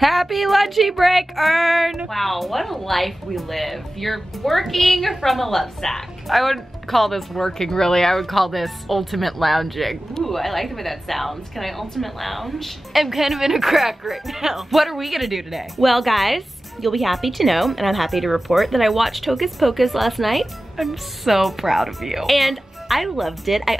Happy lunchy break, Earn! Wow, what a life we live. You're working from a love sack. I would call this working, really. I would call this ultimate lounging. Ooh, I like the way that sounds. Can I ultimate lounge? I'm kind of in a crack right now. What are we gonna do today? Well, guys, you'll be happy to know, and I'm happy to report that I watched Hocus Pocus last night. I'm so proud of you. And I loved it. I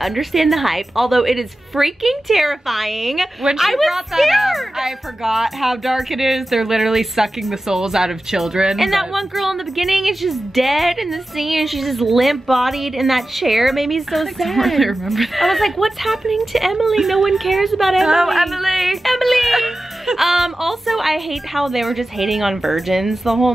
understand the hype, although it is freaking terrifying. When she I was brought scared. that up, I forgot how dark it is. They're literally sucking the souls out of children. and that one girl in the beginning is just dead in the scene, and she's just limp-bodied in that chair. It made me so I sad. really remember that. I was like, what's happening to Emily? No one cares about Emily. Oh, Emily! Emily! um, also, I hate how they were just hating on virgins the whole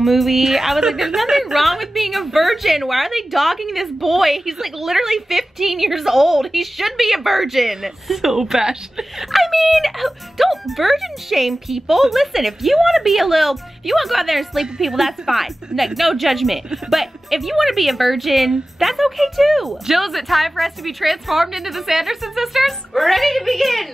movie. I was like, there's nothing wrong with being a virgin. Why are they dogging this boy? He's like literally 15 years old. He should be a virgin. so passionate. I mean, don't virgin shame people. Listen, if you want to be a little, if you want to go out there and sleep with people, that's fine. Like, no judgment. But if you want to be a virgin, that's okay too. Jill, is it time for us to be transformed into the Sanderson sisters? We're ready to begin.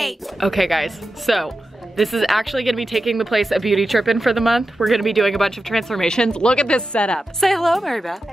Lunchy break. Okay, guys, so this is actually gonna be taking the place of Beauty Trippin' for the month. We're gonna be doing a bunch of transformations. Look at this setup. Say hello, Mary Beth.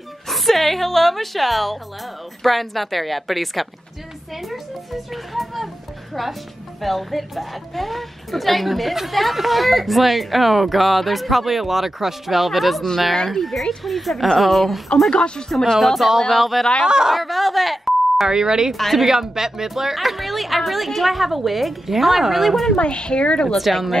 Say hello, Michelle. Hello. Brian's not there yet, but he's coming. Do the Sanderson sisters have a crushed velvet backpack? Did I miss that part? It's like, oh god, there's probably a lot of crushed velvet, isn't there? Trendy, very 2017. Uh-oh. Oh my gosh, there's so much Oh, velvet. it's all Lil. velvet. I have Oh. to wear velvet. Are you ready to become Bette Midler? I really, I really, do I have a wig? Yeah. Oh, I really wanted my hair to look down like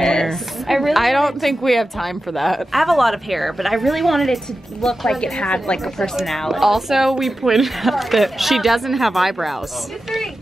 there. this. I really I don't think we have time for that. I have a lot of hair, but I really wanted it to look like it had like a personality. Also, we pointed out that she doesn't have eyebrows.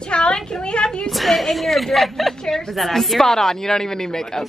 Talon, can we have you sit in your director's chair? Was that accurate? Spot on. You don't even need makeup.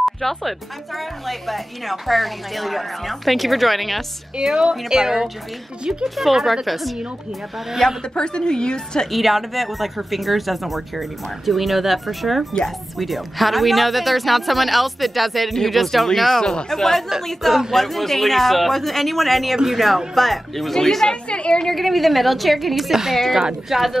Joslyn, I'm sorry I'm late, but you know, priorities, oh daily dose, you know? thank you for joining us. Ew, peanut butter, Jiffy. Did you get that Full out breakfast. the communal peanut butter? Yeah, but the person who used to eat out of it with like her fingers doesn't work here anymore. Do we know that for sure? Yes, we do. How do I'm we know that saying there's not someone else that does it and you It just don't know? It wasn't Lisa, it wasn't was Dana, Lisa. wasn't anyone any of you know, but It was Can you guys Lisa. sit, Erin? You're gonna be the middle chair. Can you sit there? God,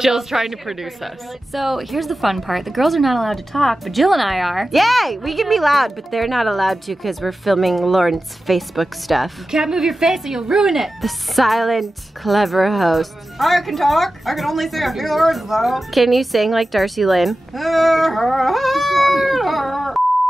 Jill's trying to produce us. So here's the fun part. The girls are not allowed to talk, but Jill and I are. Yay! We can be loud, but they're not allowed to because we're filming Lauren's Facebook stuff. You Can't move your face or you'll ruin it. The silent, Clevver host. I can talk. I can only say a few words though. Can you sing like Darcy Lynn? Uh,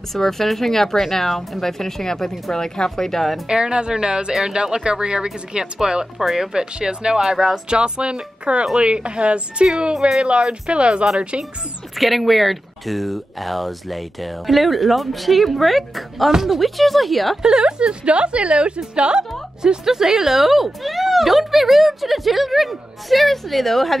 So we're finishing up right now, and by finishing up, I think we're like halfway done. Erin has her nose. Erin, don't look over here because I can't spoil it for you, but she has no eyebrows. Joslyn currently has two very large pillows on her cheeks. It's getting weird. Two hours later. Hello, lunchy break. Um, the witches are here. Hello, sister. Say hello, sister. Sister, say hello. hello. Don't be rude to the children. Seriously, though, have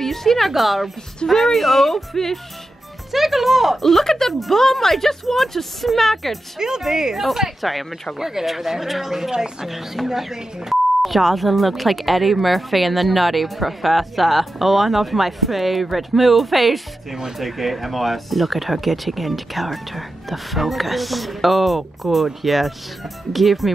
you seen our garb? It's very oafish. Take a look. Look at that bum. I just want to smack it. Feel these. Oh, sorry, I'm in trouble. Really like nothing. Joslyn looks like Eddie Murphy in The Nutty Professor. Oh, one of my favorite movies. Team 1 take 8, MOS. Look at her getting into character. The focus. Oh, good, yes. Give me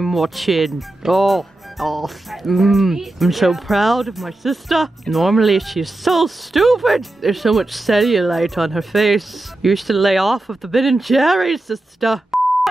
more chin. Oh, oh. Mm, I'm so proud of my sister. Normally she's so stupid. There's so much cellulite on her face. Used to lay off of the Ben and Jerry's, sister.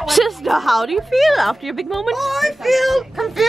Sister, how do you feel after your big moment? I feel confused.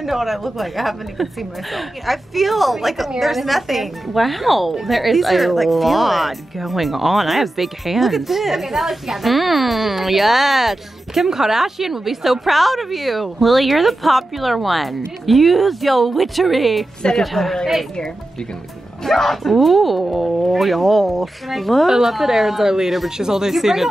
I don't even know what I look like. I haven't even seen myself. I feel like there's nothing. Wow, there is These a are, like, feel lot going on. I have big hands. Look at this. Mmm, yes. Kim Kardashian will be so proud of you. Lily, you're the popular one. Use your witchery. Look at her. You can leave it Ooh, yes. I Look. love that Erin's our leader, but she's only seen it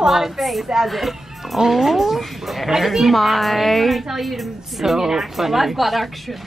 once. Oh, my. tell Oh you to So funny. bought extra.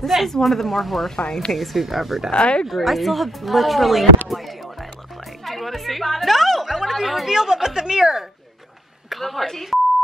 This is one of the more horrifying things we've ever done. I agree. I still have literally no idea what I look like. Do you want to see? No! I want to be revealed, but with the mirror.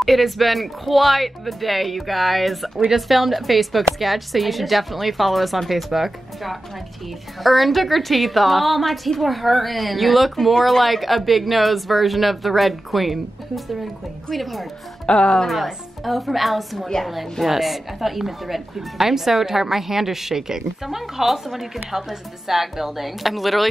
It has been quite the day, you guys. We just filmed a Facebook sketch, so you should definitely follow us on Facebook. Dropped my teeth. Erin took her teeth off. Oh, my teeth were hurting. You look more like a big nose version of the Red Queen. Who's the Red Queen? Queen of Hearts. Oh, yes. Oh, from Alice in Wonderland. Got Yes. it. I thought you meant the Red Queen. I'm so tired. My hand is shaking. Someone call someone who can help us at the SAG building. I'm literally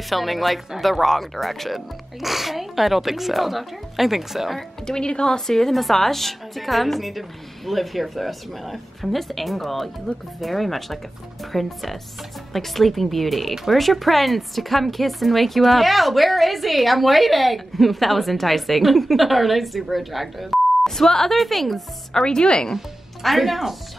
filming like the wrong direction. Are you okay? I don't think need to call a so. doctor? I think so. Or do we need to call a studio the massage to come? I just need to live here for the rest of my life. From this angle, you look very much like a princess, like Sleeping Beauty. Where's your prince to come kiss and wake you up? Yeah, where is he? I'm waiting. that was enticing. Aren't I super attractive? so what other things are we doing? I don't know. So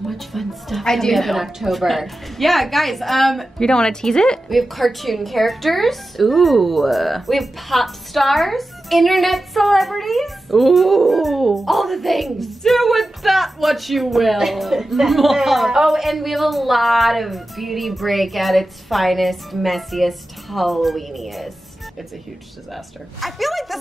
much fun stuff I do coming up in. October. Yeah, guys, um, You don't want to tease it? We have cartoon characters. Ooh. We have pop stars. Internet celebrities. Ooh. All the things. Do with that what you will. oh, and we have a lot of beauty break at its finest, messiest, Halloweeniest. it's a huge disaster. I feel like this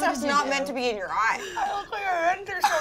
stuff's not meant to be in your eye. I look like I went through something. It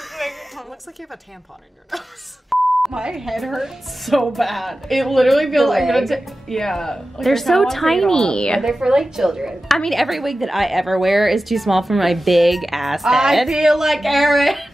looks like you have a tampon in your nose. My head hurts so bad. It literally feels like I'm gonna leg. take. Yeah. Like, They're so kinda wanna take it off. tiny. They're for like children. I mean, every wig that I ever wear is too small for my big ass I feel like Aaron.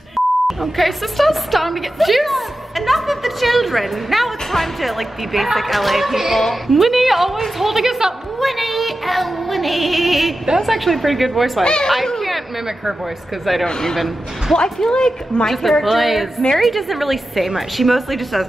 Okay, sisters, time to get juice. Enough of the children. Now it's time to like be basic LA people. Winnie always holding us up. Winnie, oh Winnie. That was actually a pretty good voice line. I can't mimic her voice because I don't even. Well, I feel like my Just character, boys. Mary doesn't really say much. She mostly just says,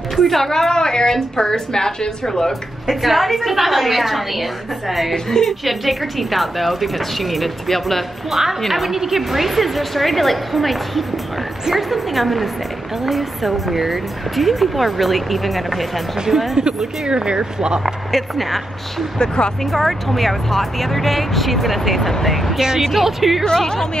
Can we talk about how Erin's purse matches her look? it's not even Because I'm a witch on the inside. She had to take her teeth out though because she needed to be able to. well, I, You I would need to get braces. They're starting to like pull my teeth apart. Here's something I'm gonna say. LA is so weird. Do you think people are really even gonna pay attention to us? Look at your hair flop. it's Natch. The crossing guard told me I was hot the other day. She's gonna say something. She told you you were She told me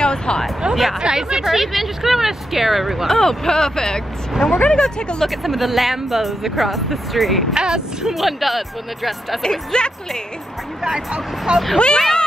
I was hot. Oh, yeah. nice of her. in just because I want to scare everyone. Oh, perfect. And we're gonna go take a look at some of the Lambos across the street. As one does when the dress doesn't. Exactly. Are you guys hocus pocus? We are!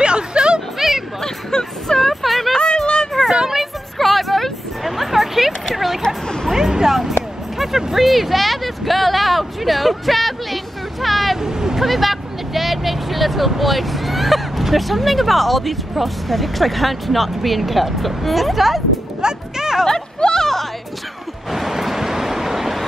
We are so famous. so famous. I love her. So many subscribers. And look, our capes can really catch some wind down here. Catch a breeze, air this girl out, you know, traveling through time, coming back from the dead makes your little voice. There's something about all these prosthetics I can't not be in character. Mm-hmm. This does? Let's go! Let's fly!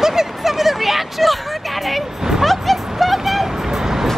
Look at some of the reactions we're getting!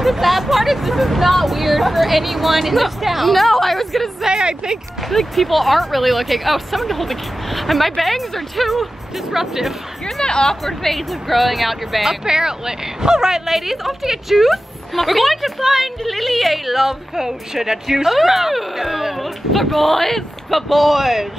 The bad part is this is not weird for anyone in this town. No, I was gonna say I think like people aren't really looking. Oh, someone holding. And my bangs are too disruptive. You're in that awkward phase of growing out your bangs. Apparently. All right, ladies, off to get juice. My We're going to find Lily a love potion at Juice Ooh, Craft. for boys. For boys.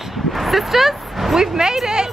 Sisters, we've made it.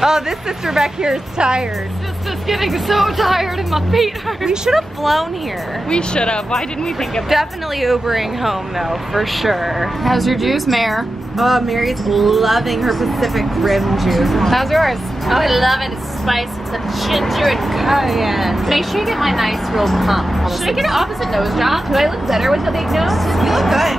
Oh, this sister back here is tired. Just, just getting so tired and my feet hurt. We should have flown here. We should have. Why didn't we think of it? Definitely Ubering home though, for sure. How's your juice, Mayor? Oh, Mary's loving her Pacific Rim juice. How's yours? Oh, I love it. It's spicy. It's got ginger and cayenne. Make sure you get my nice real pump. Should I get an opposite nose job? Do I look better with a big nose? You look good.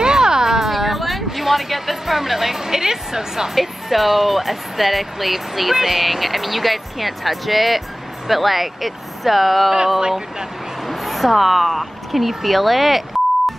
Yeah. one? You want to get this permanently? It is so soft. It's so aesthetically pleasing. I mean, you guys can't touch it, but like, it's so soft. Can you feel it?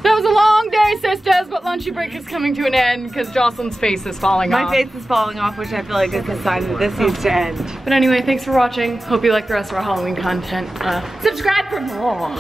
That was a long day, sisters, but lunchy break is coming to an end because Joslyn's face is falling My off. My face is falling off, which I feel like is a sign that this needs to end. But anyway, thanks for watching. Hope you like the rest of our Halloween content. Uh, Subscribe for more.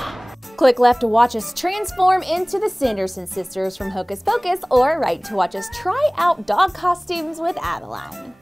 Click left to watch us transform into the Sanderson sisters from Hocus Pocus, or right to watch us try out dog costumes with Adeline.